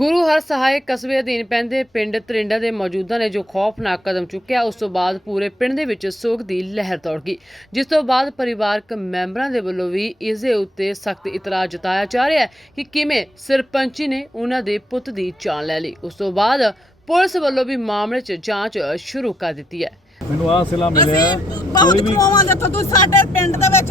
ਗੁਰੂ ਹਰ ਸਹਾਇਕ ਕਸਬੇ ਅਧੀਨ ਪੈਂਦੇ ਪਿੰਡ ਤਰਿੰਡਾ ਦੇ ਮੌਜੂਦਾ ਨੇ ਜੋ ਖੌਫਨਾਕ ਕਦਮ ਚੁੱਕਿਆ, ਉਸ ਤੋਂ ਬਾਅਦ ਪੂਰੇ ਪਿੰਡ ਦੇ ਵਿੱਚ ਸੋਗ ਦੀ ਲਹਿਰ ਦੌੜ ਗਈ। ਜਿਸ ਤੋਂ ਬਾਅਦ ਪਰਿਵਾਰਕ ਮੈਂਬਰਾਂ ਦੇ ਵੱਲੋਂ ਵੀ ਇਸ ਦੇ ਉੱਤੇ ਸਖਤ ਇਤਰਾਜ਼ ਜਤਾਇਆ ਜਾ ਰਿਹਾ ਹੈ ਕਿ ਕਿਵੇਂ ਸਰਪੰਚੀ ਨੇ ਉਹਨਾਂ ਦੇ ਪੁੱਤ ਦੀ ਜਾਨ ਲੈ ਲਈ। ਉਸ ਤੋਂ ਬਾਅਦ ਪੁਲਿਸ ਵੱਲੋਂ ਵੀ ਮਾਮਲੇ 'ਚ ਜਾਂਚ ਸ਼ੁਰੂ ਕਰ ਦਿੱਤੀ ਹੈ। ਮੈਨੂੰ ਆਹ ਸਿਲਾ ਮਿਲਿਆ। ਅਸੀਂ ਬਹੁਤ ਖਵਾਵਾਂ ਦੇ ਤੂੰ ਸਾਡੇ ਪਿੰਡ ਦੇ ਵਿੱਚ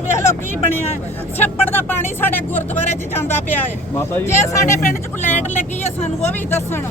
ਵੇਖ ਲਓ ਕੀ ਬਣਿਆ ਹੈ। ਛੱਪੜ ਦਾ ਪਾਣੀ ਸਾਡੇ ਗੁਰਦੁਆਰੇ 'ਚ ਜਾਂਦਾ ਪਿਆ ਹੈ। ਮਾਤਾ ਜੀ ਜੇ ਸਾਡੇ ਪਿੰਡ 'ਚ ਕੋਈ ਲਾਈਟ ਲੱਗੀ ਹੈ ਸਾਨੂੰ ਉਹ ਵੀ ਦੱਸਣ।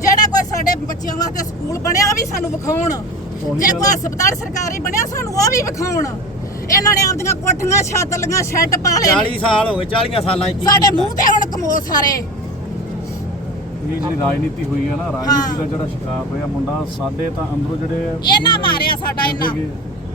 ਜਿਹੜਾ ਕੋਈ ਸਾਡੇ ਬੱਚਿਆਂ ਵਾਸਤੇ ਸਕੂਲ ਬਣਿਆ ਉਹ ਵੀ ਸਾਨੂੰ ਵਿਖਾਉਣ। ਜੇ ਕੋਈ ਹਸਪਤਾਲ ਸਰਕਾਰੀ ਬਣਿਆ ਸਾਨੂੰ ਉਹ ਵੀ ਵਿਖਾਉਣ। ਇਹਨਾਂ ਨੇ ਆਪਦੀਆਂ ਕੋਠੀਆਂ ਛੱਤ ਲੀਆਂ ਸ਼ੈੱਡ ਪਾ ਲਏ। 40 ਸਾਲ ਹੋ ਗਏ 40 ਸਾਲਾਂ ਚ ਕੀ ਸਾਡੇ ਕੀਤਾ? ਮੂੰਹ ਤੇ ਹੁਣ ਕਮੋ ਸਾਰੇ ਇਹ ਜਿਹੜੀ ਰਾਜਨੀਤੀ ਹੋਈ ਹੈ ਨਾ ਰਾਜਨੀਤੀ ਦਾ ਜਿਹੜਾ ਸ਼ਿਕਾਰ ਹੋਇਆ ਮੁੰਡਾ ਸਾਡੇ ਤਾਂ ਅੰਦਰੋਂ ਜਿਹੜੇ ਇਹਨਾਂ ਮਾਰਿਆ ਸਾਡਾ ਇਹਨਾਂ।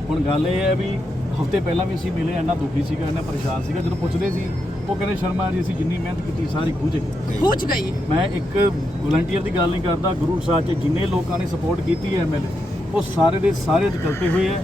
ਹੁਣ ਗੱਲ ਇਹ ਹੈ ਵੀ ਹਫ਼ਤੇ ਪਹਿਲਾਂ ਵੀ ਅਸੀਂ ਮਿਲੇ ਇੰਨਾ ਦੁਖੀ ਸੀਗਾ ਇੰਨਾ ਪਰੇਸ਼ਾਨ ਸੀਗਾ ਜਦੋਂ ਪੁੱਛਦੇ ਸੀ ਉਹ ਕਹਿੰਦੇ ਸ਼ਰਮਾ ਜੀ ਅਸੀਂ ਜਿੰਨੀ ਮਿਹਨਤ ਕੀਤੀ ਸਾਰੀ ਖੂਜ ਗਈ। ਖੂਚ ਗਈ। ਮੈਂ ਇੱਕ ਵਲੰਟੀਅਰ ਦੀ ਗੱਲ ਨਹੀਂ ਕਰਦਾ ਗੁਰੂ ਸਾਹਿਬ 'ਚ ਜਿੰਨੇ ਲੋਕਾਂ ਨੇ ਸਪੋਰਟ ਕੀਤੀ ਹੈ ਐਮਐਲਏ ਉਹ ਸਾਰੇ ਦੇ ਸਾਰੇ ਨਿਕਲਤੇ ਹੋਏ ਹੈ।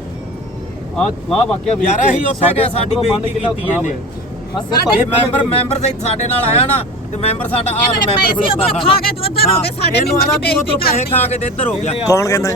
ਆ ਆ ਵਾਕਿਆ ਵੇਖ ਯਾਰ ਅਸੀਂ ਉੱਥੇ ਸਾਡੇ ਗਏ, ਬੇਇੱਜ਼ਤੀ ਕੀਤੀ ਇਹਨੇ। ਸਾਡੇ ਮੈਂਬਰ ਮੈਂਬਰ ਦੇ ਸਾਡੇ ਨਾਲ ਆਇਆ ਨਾ ਤੇ ਮੈਂਬਰ ਸਾਡਾ ਆਹ ਇਹਨਾਂ ਨੇ ਮੈਂਬਰ ਪੈਸੇ ਉਧਰ ਖਲੋਤਾ ਖਾ ਕੇ ਤੇ ਉੱਧਰ ਹੋ ਗਏ ਸਾਡੇ ਇਹਨੂੰ ਮੈਂਬਰ ਦੀ ਆਦਾ ਤੂੰ ਬੇਇੱਜ਼ਤੀ ਪੈਸੇ ਖਾ ਕੇ ਤੇ ਇੱਧਰ ਹੋ ਗਿਆ। ਕੌਣ ਕਹਿੰਦਾ ਹੈ?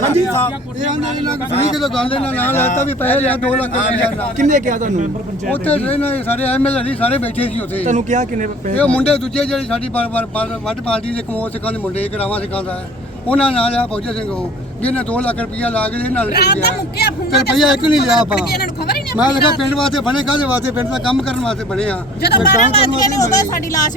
ਹਾਂਜੀ ਸਾਹਿਬ ਇਹ ਆਂਦੇ ਇਹਨਾਂ ਨੂੰ ਤੁਸੀਂ ਕਿਦੋਂ ਗੱਲ ਇਹਨਾਂ ਨਾਲ ਲੈਤਾ ਵੀ ਪੈਸੇ ਲਿਆ 2 ਲੱਖ ਰੁਪਏ ਕਿੰਨੇ ਕਿਹਾ ਤੁਹਾਨੂੰ? ਉੱਥੇ ਰਹਿਣਾ ਸਾਰੇ ਐਮਐਲਏ ਨਹੀਂ ਸਾਰੇ ਬੈਠੇ ਸੀ ਉੱਥੇ। ਤੁਹਾਨੂੰ ਕਿਹਾ ਕਿੰਨੇ ਪੈਸੇ ਇਹ ਮੁੰਡੇ ਦੂਜੇ ਜਿਹੜੇ ਸਾਡੀ ਬਾਰ ਬਾਰ ਵੱਡ ਪਾਰਟੀ ਦੇ ਕਮੋ ਸਿੱਖਾਂ ਦੇ ਮੁੰਡੇ ਕਰਾਵਾ ਸਿੱਖਾਂ ਦਾ। ਹੈ। ਉਹਨਾਂ ਨਾਲ ਆ ਫੌਜੀ ਸਿੰਘ ਉਹ ਵੀ ਇਹਨੇ 2 ਲੱਖ ਰੁਪਇਆ ਲਾ ਕੇ ਇਹਨਾਂ ਨਾਲ ਰਾਤ ਦਾ ਮੁੱਕਿਆ ਫੋਨ ਤੇ ਰੁਪਇਆ ਇੱਕ ਨਹੀਂ ਲਿਆ ਆਪਾਂ। ਇਹਨਾਂ ਨੂੰ ਖਬਰ ਮੈਂ ਲੱਗਾ ਰਾਤ। ਪਿੰਡ ਵਾਸਤੇ ਬਣੇ ਕਾਹਦੇ ਵਾਸਤੇ? ਪਿੰਡ ਦਾ ਕੰਮ ਕਰਨ ਵਾਸਤੇ ਬਣੇ ਆ। ਜਦੋਂ ਤੇ 12 ਕੰਮ ਵਜ ਕਰਨ ਗਏ ਨੇ ਵਾਸਤੇ ਉਦੋਂ ਬਣੇ। ਸਾਡੀ ਲਾਸ਼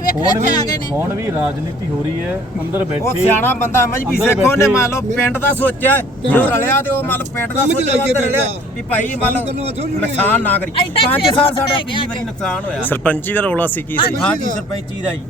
ਵੇਖਣ ਹੁਣ ਇੱਥੇ ਆ ਵੀ ਗਏ ਨੇ। ਹੁਣ ਵੀ ਰਾਜਨੀਤੀ ਹੋ ਰਹੀ ਹੈ ਅੰਦਰ ਬੈਠੇ ਉਹ ਸਿਆਣਾ ਬੰਦਾ ਮਜਬੀ ਅੰਦਰ ਸੇਖੋ ਨੇ ਬੈਠੇ- ਮੰਨ ਲਓ ਪਿੰਡ ਦਾ ਸੋਚਿਆ ਜੋ ਰਲਿਆ ਤੇ ਉਹ ਮੰਨ ਲਓ ਪਿੰਡ ਦਾ ਕੰਮ ਚ ਸੋਚਿਆ ਰਲਿਆ। ਵੀ ਭਾਈ ਮੰਨ ਲਓ ਨੁਕਸਾਨ ਨਾ ਕਰੀ ਐਡਾ 5 ਚਿਰ ਸਾਲ ਸਾਡਾ ਪਿਛਲੀ ਵਾਰੀ ਨੁਕਸਾਨ ਹੋਇਆ। ਸਰਪੰਚੀ ਦਾ ਰੌਲਾ ਸੀ ਕੀ ਸੀ? ਹਾਂਜੀ ਸਰਪੰਚੀ ਦਾ ਜੀ।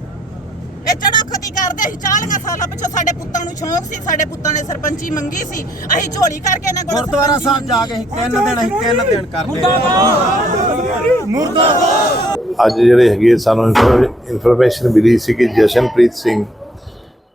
ਇਹ ਚੜਾ ਖਤੀ ਕਰਦੇ ਸੀ 40 ਸਾਲਾਂ ਪਿੱਛੋਂ ਸਾਡੇ ਪੁੱਤਾਂ ਨੂੰ ਸ਼ੌਂਕ ਸੀ ਸਾਡੇ ਪੁੱਤਾਂ ਨੇ ਸਰਪੰਚੀ ਮੰਗੀ ਸੀ ਅਸੀਂ ਝੋਲੀ ਕਰਕੇ ਇਹਨਾਂ ਕੋਲ ਗੁਰਦੁਆਰਾ ਸਾਹਿਬ ਜਾ ਕੇ ਅਸੀਂ ਤਿੰਨ ਦਿਨ ਅਸੀਂ ਤਿੰਨ ਦਿਨ ਕਰ ਲਏ ਮੁਰਦਾਬਾਦ! ਅੱਜ ਜਿਹੜੇ ਹੈਗੇ ਸਾਨੂੰ ਇਨਫੋਰਮੇਸ਼ਨ ਮਿਲੀ ਸੀ ਕਿ ਜਸ਼ਨਪ੍ਰੀਤ ਸਿੰਘ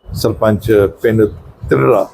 ਸਰਪੰਚ ਪਿੰਡ ਤਿਰੜਾ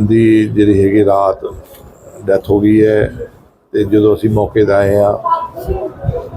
ਦੀ ਜਿਹੜੀ ਹੈਗੀ ਰਾਤ ਡੈਥ ਹੋ ਗਈ ਹੈ ਤੇ ਜਦੋਂ ਅਸੀਂ ਮੌਕੇ ਤੇ ਆਏ ਆ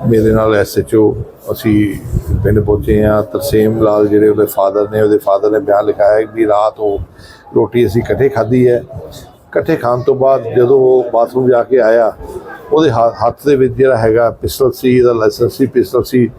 ਮੇਰੇ ਨਾਲ ਐਸਐਚਓ ਅਸੀਂ ਪਿੰਡ ਪਹੁੰਚੇ ਆ ਤਰਸੇਮ ਲਾਲ ਜਿਹੜੇ ਉਹਦੇ ਫਾਦਰ ਨੇ, ਉਹਦੇ ਫਾਦਰ ਨੇ ਬਿਆਨ ਲਿਖਾਇਆ ਕਿ ਰਾਤ ਉਹ ਰੋਟੀ ਅਸੀਂ ਇਕੱਠੇ ਖਾਧੀ ਹੈ। ਇਕੱਠੇ ਖਾਣ ਤੋਂ ਬਾਅਦ ਜਦੋਂ ਉਹ ਬਾਥਰੂਮ ਜਾ ਕੇ ਆਇਆ, ਉਹਦੇ ਹਾ- ਹੱਥ ਦੇ ਵਿੱਚ ਜਿਹੜਾ ਹੈਗਾ ਪਿਸਟਲ ਸੀ, ਇਹਦਾ ਲਾਇਸੈਂਸੀ ਪਿਸਟਲ ਸੀ।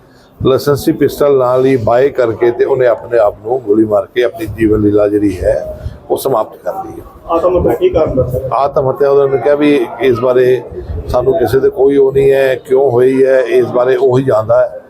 ਲਾਇਸੈਂਸੀ ਪਿਸਟਲ ਨਾਲ ਹੀ ਬਾਏ ਕਰਕੇ ਤੇ ਉਹਨੇ ਆਪਣੇ ਆਪ ਨੂੰ ਗੋਲੀ ਮਾਰ ਕੇ ਆਪਣੀ ਜੀਵਨ ਲੀਲਾ ਜਿਹੜੀ ਹੈ ਉਹ ਸਮਾਪਤ ਕਰ ਲਈ ਹੈ। ਆਤਮ ਹੱਤਿਆ ਕੀ ਕਾਰਨ ਆਤਮ ਹੱਤਿਆ ਉਹਨਾਂ ਨੇ ਕਿਹਾ ਵੀ ਇਸ ਬਾਰੇ ਸਾਨੂੰ ਕਿਸੇ ਤੇ ਕੋਈ ਉਹ ਨਹੀਂ ਹੈ ਕਿਉਂ ਹੋਈ ਹੈ ਇਸ ਬਾਰੇ ਉਹੀ ਜਾਣਦਾ ਹੈ।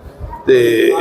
ਤੇ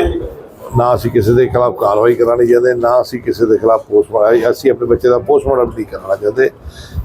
ਨਾ ਅਸੀਂ ਕਿਸੇ ਦੇ ਖਿਲਾਫ ਕਾਰਵਾਈ ਕਰਾਣੀ ਚਾਹੁੰਦੇ ਨਾ ਅਸੀਂ ਕਿਸੇ ਦੇ ਖਿਲਾਫ ਪੋਸਟਮਾਰਟਮ ਅਸੀਂ ਆਪਣੇ ਬੱਚੇ ਦਾ ਪੋਸਟਮਾਰਟਮ ਨਹੀਂ ਕਰਨਾ ਚਾਹੁੰਦੇ।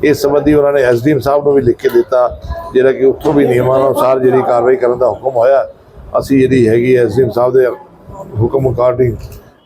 ਇਸ ਸੰਬੰਧੀ ਉਹਨਾਂ ਨੇ ਐਸਡੀਐਮ ਸਾਹਿਬ ਨੂੰ ਵੀ ਲਿਖ ਕੇ ਦਿੱਤਾ ਜਿਹੜਾ ਕਿ ਉੱਥੋਂ ਵੀ ਨਿਯਮਾਂ ਅਨੁਸਾਰ ਜਿਹੜੀ ਕਾਰਵਾਈ ਕਰਨ ਦਾ ਹੁਕਮ ਹੋਇਆ ਅਸੀਂ ਜਿਹੜੀ ਹੈਗੀ ਐਸਡੀਐਮ ਸਾਹਿਬ ਦੇ ਹੁਕਮ ਅਕਾਰਡਿੰਗ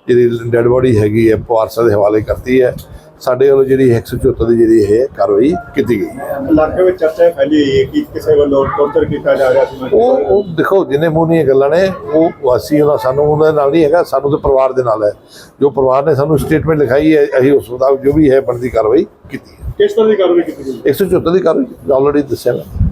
ਜਿਹੜੀ ਡੈੱਡ ਬੋਡੀ ਹੈਗੀ ਹੈ ਪਾਰਸਾ ਦੇ ਹਵਾਲੇ ਕਰਤੀ ਹੈ। ਸਾਡੇ ਵੱਲੋਂ ਜਿਹੜੀ 174 ਦੀ ਜਿਹੜੀ ਹੈ ਕਾਰਵਾਈ ਕੀਤੀ ਗਈ ਹੈ। ਇਲਾਕੇ ਵਿੱਚ ਚਰਚਾ ਫੈਲੀ ਹੋਈ ਹੈ ਕਿ ਕਿਸੇ ਵੱਲੋਂ ਟੌਰਚਰ ਕੀਤਾ ਜਾ ਰਿਹਾ ਸੀ। ਉਹ ਉਹ ਦੇਖੋ ਜਿੰਨੇ ਮੂੰਹ ਗੱਲਾਂ ਨੇ ਉਹ ਅਸੀਂ ਉਹਨਾਂ ਸਾਨੂੰ ਉਹਨਾਂ ਨਾਲ ਨਹੀਂ ਹੈਗਾ ਸਾਨੂੰ ਤੇ ਪਰਿਵਾਰ ਦੇ ਨਾਲ ਹੈ। ਜੋ ਪਰਿਵਾਰ ਨੇ ਸਾਨੂੰ ਸਟੇਟਮੈਂਟ ਲਿਖਾਈ ਹੈ ਅਸੀਂ ਉਸ ਮੁਤਾਬਕ ਜੋ ਵੀ ਹੈ ਬਣਦੀ ਕਾਰਵਾਈ ਕੀਤੀ ਹੈ। ਕਿਸ ਤਰ੍ਹਾਂ ਦੀ ਕਾਰਵਾਈ ਕੀਤੀ ਗਈ? 174 ਦੀ ਕਾਰਵਾਈ ਆਲਰੇਡੀ ਦੱਸਿਆ ਮੈਂ।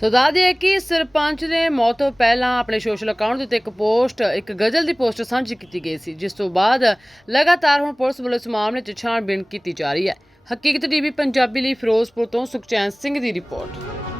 ਸੋ ਦੱਸ ਦਈਏ ਕਿ ਸਰਪੰਚ ਨੇ ਮੌਤ ਤੋਂ ਪਹਿਲਾਂ ਆਪਣੇ ਸੋਸ਼ਲ ਅਕਾਊਂਟ ਦੇ ਉੱਤੇ ਇੱਕ ਪੋਸਟ, ਇੱਕ ਗਜ਼ਲ ਦੀ ਪੋਸਟ ਸਾਂਝੀ ਕੀਤੀ ਗਈ ਸੀ, ਜਿਸ ਤੋਂ ਬਾਅਦ ਲਗਾਤਾਰ ਹੁਣ ਪੁਲਿਸ ਵੱਲੋਂ ਇਸ ਮਾਮਲੇ 'ਚ ਛਾਣਬੀਣ ਕੀਤੀ ਜਾ ਰਹੀ ਹੈ। ਹਕੀਕਤ ਟੀਵੀ ਪੰਜਾਬੀ ਲਈ ਫਿਰੋਜ਼ਪੁਰ ਤੋਂ ਸੁਖਚੈਨ ਸਿੰਘ ਦੀ ਰਿਪੋਰਟ।